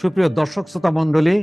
সুপ্রিয় দর্শক, শ্রোতা মণ্ডলী,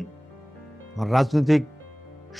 রাজনৈতিক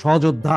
সহযোদ্ধা,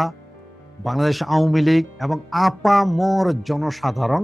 বাংলাদেশ আওয়ামী লীগ এবং আপামর জনসাধারণ,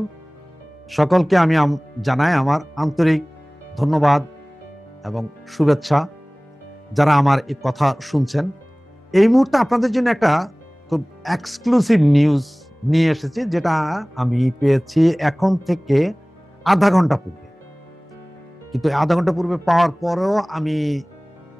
সকলকে আমি জানাই আমার আন্তরিক ধন্যবাদ এবং শুভেচ্ছা যারা আমার এই কথা শুনছেন। এই মুহূর্তে আপনাদের জন্য একটা খুব এক্সক্লুসিভ নিউজ নিয়ে এসেছি, যেটা আমি পেয়েছি এখন থেকে আধা ঘণ্টা পূর্বে। কিন্তু আধা ঘণ্টা পূর্বে পাওয়ার পরেও আমি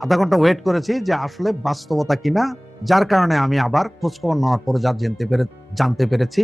আধা ঘণ্টা ওয়েট করেছি যে আসলে বাস্তবতা কিনা, যার কারণে আমি আবার খোঁজখবর নেওয়ার পরে যা জানতে পেরে, জানতে পেরেছি,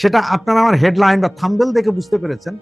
সেটা আপনারা আমার হেডলাইন বা থাম্বেল দেখে বুঝতে পেরেছেন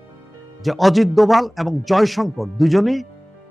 যে অজিত দোভাল এবং জয়শঙ্কর দুজনই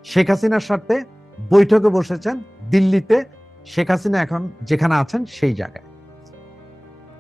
শেখ হাসিনার সাথে বৈঠকে বসেছেন দিল্লিতে। শেখ হাসিনা এখন যেখানে আছেন সেই জায়গায়।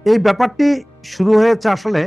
এই ব্যাপারটি শুরু হয়েছে আসলে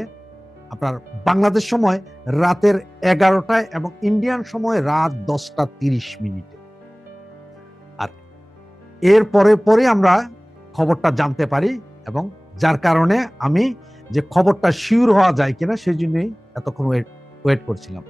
আপনার বাংলাদেশ সময় রাতের এগারোটায় এবং ইন্ডিয়ান সময় রাত দশটা তিরিশ মিনিটে। এর পরে পরে আমরা খবরটা জানতে পারি এবং যার কারণে আমি যে খবরটা শিওর হওয়া যায় কিনা সেই জন্যই এতক্ষণ ওয়েট ওয়েট করছিলাম।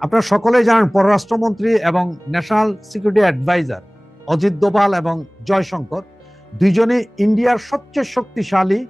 আপনারা সকলেই জানেন পররাষ্ট্রমন্ত্রী এবং national security adviser Ajit Doval এবং জয়শঙ্কর দুইজনে ইন্ডিয়ার সবচেয়ে শক্তিশালী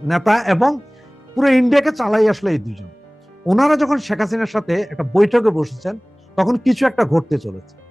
নেতা এবং পুরো ইন্ডিয়াকে চালাই আসলে এই দুজন ওনারা যখন শেখ হাসিনার সাথে একটা বৈঠকে বসেছেন, তখন কিছু একটা ঘটতে চলেছে।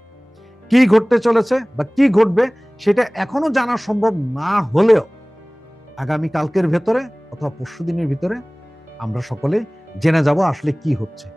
কি ঘটতে চলেছে বা কি ঘটবে সেটা এখনও জানা সম্ভব না হলেও আগামী কালকের ভেতরে অথবা পরশু দিনের ভিতরে আমরা সকলে জেনে যাব আসলে কি হচ্ছে।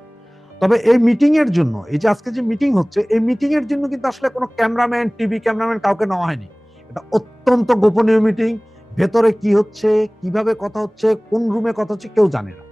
তবে এই মিটিং এর জন্য, এই যে আজকে যে মিটিং হচ্ছে, এই মিটিং এর জন্য কিন্তু আসলে কোনো ক্যামেরাম্যান টিভি ক্যামেরাম্যান কাউকে নেওয়া হয়নি। এটা অত্যন্ত গোপনীয় মিটিং ভেতরে কি হচ্ছে, কীভাবে কথা হচ্ছে, কোন রুমে কথা হচ্ছে কেউ জানে না।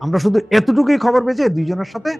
আমরা শুধু এতটুকুই খবর পেয়েছি দুইজনের সাথে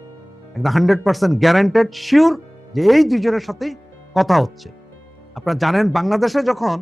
একদম হান্ড্রেড পার্সেন্ট গ্যারান্টেড শিওর যে এই দুইজনের সাথেই কথা হচ্ছে। আপনারা জানেন, বাংলাদেশে যখন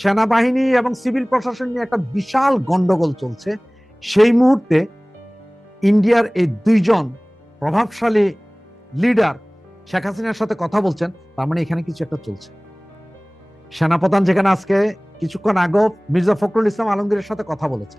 সেনাবাহিনী এবং সিভিল প্রশাসন নিয়ে একটা বিশাল গন্ডগোল চলছে, সেই মুহূর্তে ইন্ডিয়ার এই দুইজন প্রভাবশালী লিডার শেখ হাসিনার সাথে কথা বলছেন, তার মানে এখানে কিছু একটা চলছে। সেনাপ্রধান যেখানে আজকে কিছুক্ষণ আগেও মির্জা ফখরুল ইসলাম আলমগীরের সাথে কথা বলেছে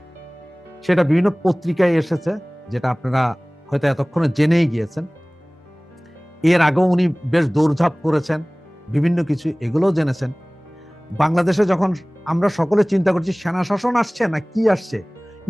সেটা বিভিন্ন পত্রিকায় এসেছে, যেটা আপনারা হয়তো এতক্ষণে জেনেই গিয়েছেন। এর আগেও উনি বেশ দৌড়ঝাঁপ করেছেন, বিভিন্ন কিছু এগুলোও জেনেছেন। বাংলাদেশে যখন আমরা সকলে চিন্তা করছি, সেনা শাসন আসছে না কি আসছে,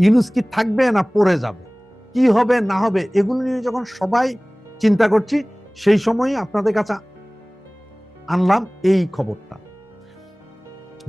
ইউনুস কি থাকবে না পড়ে যাবে, কি হবে না হবে, এগুলো নিয়ে যখন সবাই চিন্তা করছি, সেই সময়ই আপনাদের কাছে আনলাম এই খবরটা।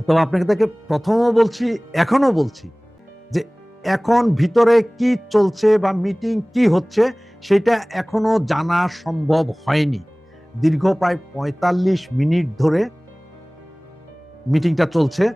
তবে আপনাকে তাকে প্রথমও বলছি এখনও বলছি এখন ভিতরে কি চলছে বা মিটিং কি হচ্ছে সেটা এখনও জানা সম্ভব হয়নি। দীর্ঘ প্রায় পঁয়তাল্লিশ মিনিট ধরে মিটিংটা চলছে।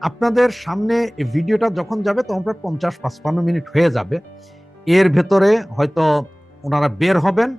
আপনাদের সামনে ভিডিওটা যখন যাবে তখন প্রায় পঞ্চাশ পাঁচপান্ন মিনিট হয়ে যাবে। এর ভেতরে হয়তো ওনারা বের হবেন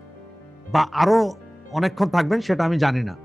বা আরও অনেকক্ষণ থাকবেন সেটা আমি জানি না।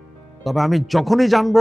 তবে আমি যখনই জানব,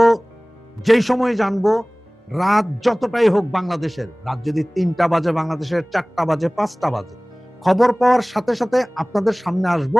যেই সময় জানব রাত যতটাই হোক বাংলাদেশের, রাত যদি তিনটা বাজে বাংলাদেশের, চারটা বাজে, পাঁচটা বাজে, খবর পাওয়ার সাথে সাথে আপনাদের সামনে আসব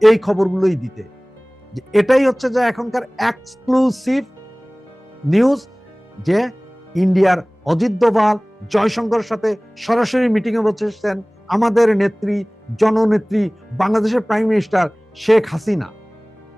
এই খবরগুলোই দিতে। এটাই হচ্ছে যে এখনকার এক্সক্লুসিভ নিউজ যে ইন্ডিয়ার অজিত দোভাল জয়শঙ্করের সাথে সরাসরি মিটিং এ বসেছেন আমাদের নেত্রী, জননেত্রী, বাংলাদেশের প্রাইম মিনিস্টার শেখ হাসিনা।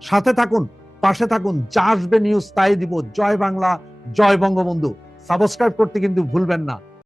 সাথে থাকুন, পাশে থাকুন, যা আসবে নিউজ তাই দিব। জয় বাংলা, জয় বঙ্গবন্ধু। সাবস্ক্রাইব করতে কিন্তু ভুলবেন না।